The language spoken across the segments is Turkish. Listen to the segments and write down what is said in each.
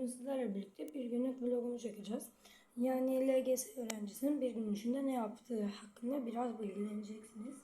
Bugün sizlerle birlikte bir günlük vlogumu çekeceğiz. Yani LGS öğrencisinin bir gün içinde ne yaptığı hakkında biraz bilgileneceksiniz.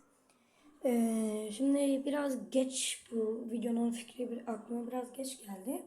Ee, şimdi biraz geç bu videonun fikri bir, aklıma biraz geç geldi.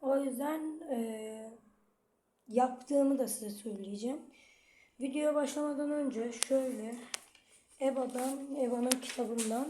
O yüzden e, yaptığımı da size söyleyeceğim. Videoya başlamadan önce şöyle Eva'dan, Eva'nın kitabından.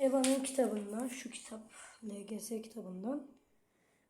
Eva'nın kitabından, şu kitap LGS kitabından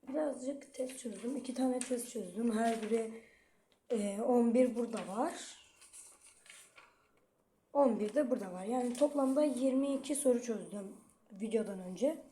birazcık test çözdüm. İki tane test çözdüm. Her biri e, 11 burada var. 11 de burada var. Yani toplamda 22 soru çözdüm videodan önce.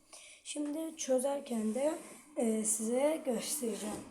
Şimdi çözerken de e, size göstereceğim.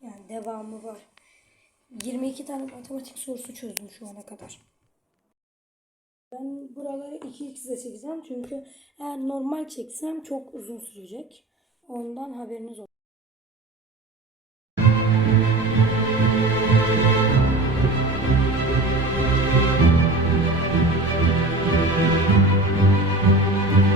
Yani devamı var. 22 tane matematik sorusu çözdüm şu ana kadar. Ben buraları 2x'e çekeceğim çünkü eğer normal çeksem çok uzun sürecek. Ondan haberiniz olsun.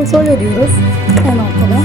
Kontrol ediyoruz en arkada.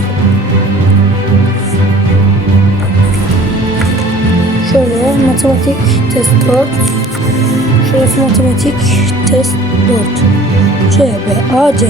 Şöyle matematik test 4. Şurası matematik test 4. C, B, A, C.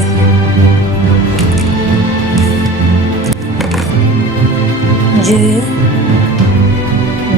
C,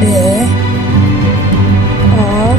B, A,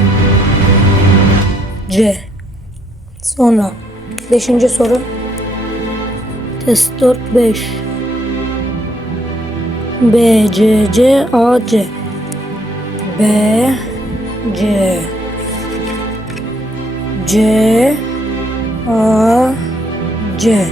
C. Sonra beşinci soru. Test 4 5 B C C A C. B C. C A C.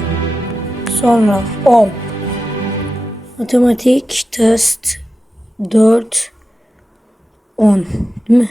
Sonra 10 Matematik test 4 10 değil mi?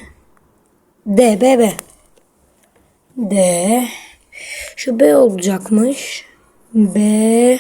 D B B. D. Şu B olacakmış. B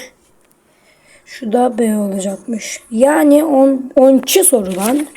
şu da B olacakmış. Yani 10 12 sorudan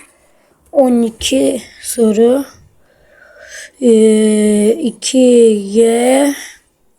12 soru ee, 2 Y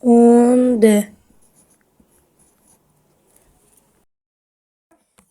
10 D.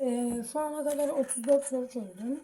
Ee, şu ana kadar 34 soru çözdüm.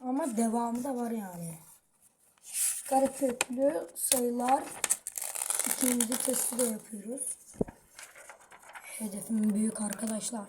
Ama devamı da var yani. Kareköklü sayılar ikinci testi de yapıyoruz. Hedefim büyük arkadaşlar.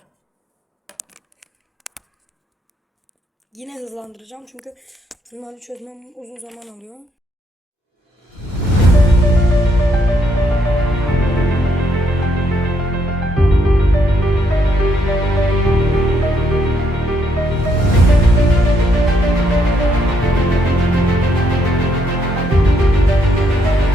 Yine hızlandıracağım çünkü bunları çözmem uzun zaman alıyor.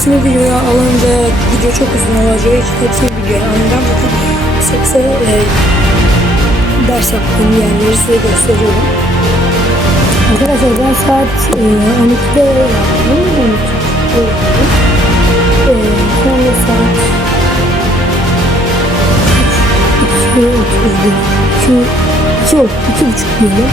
Hepsini videoya alınca video çok uzun için hepsini videoya alacağım. Zaten sık e, ders yaptığım yerleri size gösteriyorum. Arkadaşlar ben saat e, 12'de yaptım. 12'de yaptım. E, sonra saat 2 31 2 2 2 buçuk diyelim.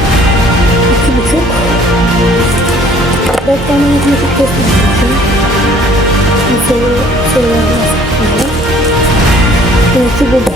2 buçuk Dört tane matematik testi yapmışım. Bu sorulardan sonra. Evet, şu burada.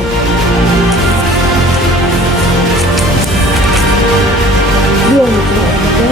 Bir on iki burada.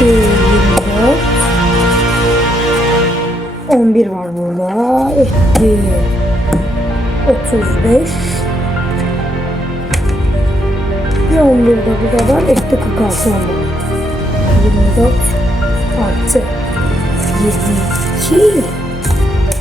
Bir yirmi dört. On bir var burada. Etti. Otuz beş. Bir on burada var. Etti kırk altı oldu. Yirmi dört artı yirmi iki.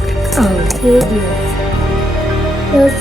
Kırk altı ediyor. Biraz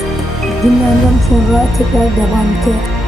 dinlendim sonra tekrar devam edelim.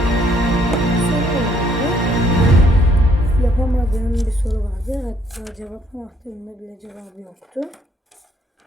Yapamadığım bir soru vardı. Hatta cevap anahtarında bile cevabı yoktu.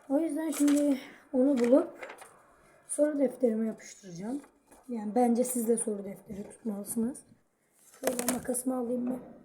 O yüzden şimdi onu bulup soru defterime yapıştıracağım. Yani bence siz de soru defteri tutmalısınız. Şöyle makasımı alayım ben.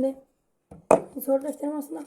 Şimdi soru defterim aslında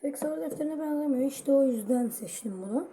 pek soru defterine benzemiyor. İşte o yüzden seçtim bunu.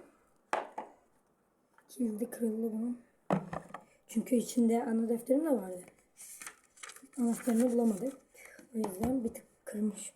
Kilidi kırıldı bunun. Çünkü içinde ana defterim de vardı. Anahtarını bulamadık. O yüzden bir tık kırmış.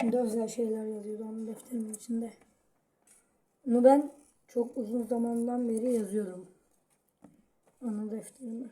Şimdi özel şeyler yazıyordu onun defterimin içinde. Bunu ben çok uzun zamandan beri yazıyorum. Ana defterime.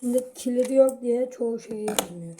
Şimdi kilidi yok diye çoğu şey yazmıyor.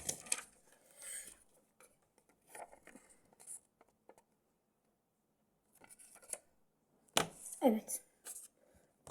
Evet.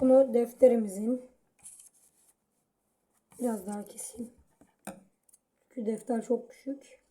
Bunu defterimizin biraz daha keseyim. Çünkü defter çok küçük.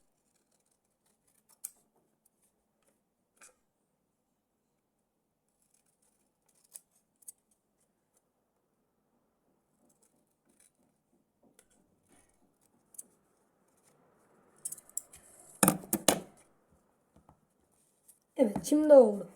Evet şimdi oldu.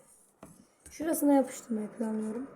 Şurasına yapıştırmayı planlıyorum.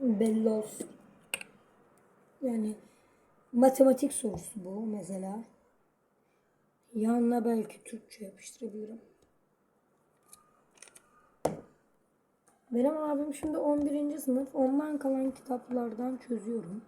Belli olsun. Yani matematik sorusu bu mesela. Yanına belki Türkçe yapıştırabilirim. Benim abim şimdi 11. sınıf. Ondan kalan kitaplardan çözüyorum.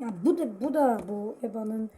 Ya bu da bu da bu EBA'nın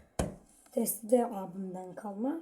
testi de abimden kalma.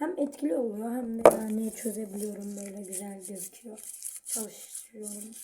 Hem etkili oluyor hem de yani çözebiliyorum böyle güzel gözüküyor. Çalışıyorum.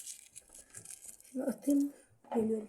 Şimdi atayım geliyorum.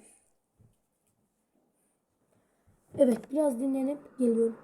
Evet biraz dinlenip geliyorum.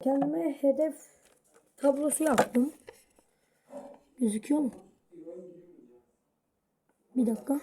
Kendime hedef tablosu yaptım. Gözüküyor mu? Bir dakika.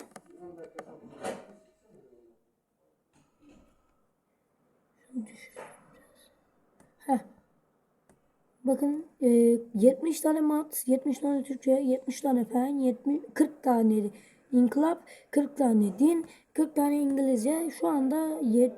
Bakın e, 70 tane mat, 70 tane Türkçe, 70 tane fen, 70, 40 tane inkılap, 40 tane din, 40 tane İngilizce. Şu anda yet,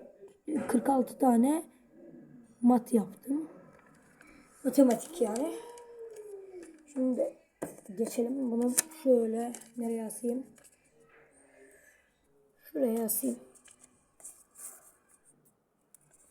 46 tane mat yaptım. Matematik yani. Şimdi geçelim. Bunu şöyle nereye asayım? Şuraya asayım.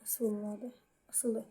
Asılmadı. Asıldı.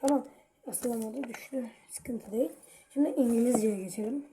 Tamam. Asılamadı. Düştü. Sıkıntı değil. Şimdi İngilizceye geçelim.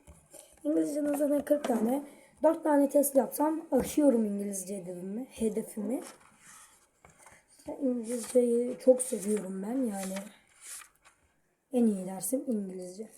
İngilizce'de zaten 40 tane. 4 tane test yapsam aşıyorum İngilizce hedefimi. hedefimi. İngilizceyi çok seviyorum ben yani. En iyi dersim İngilizce.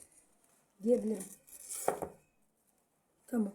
Diyebilirim. Tamam.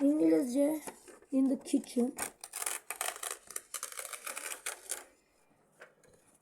İngilizce in the kitchen.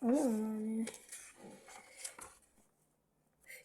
Ama yani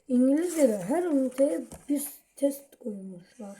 İngilizce'de her üniteye bir test koymuşlar.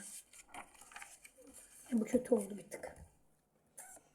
Bu kötü oldu bir tık.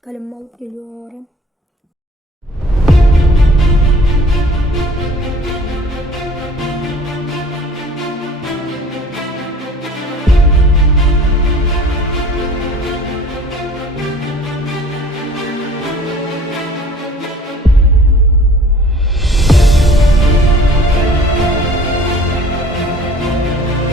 Kalemimi alıp geliyorum.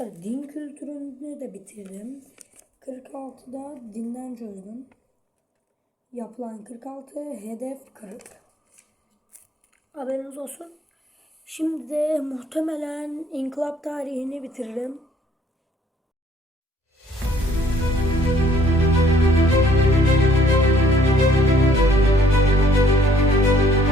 Arkadaşlar din kültürünü de bitirdim. 46'da dinden çözdüm. Yapılan 46, hedef 40. Haberiniz olsun. Şimdi de muhtemelen inkılap tarihini bitiririm.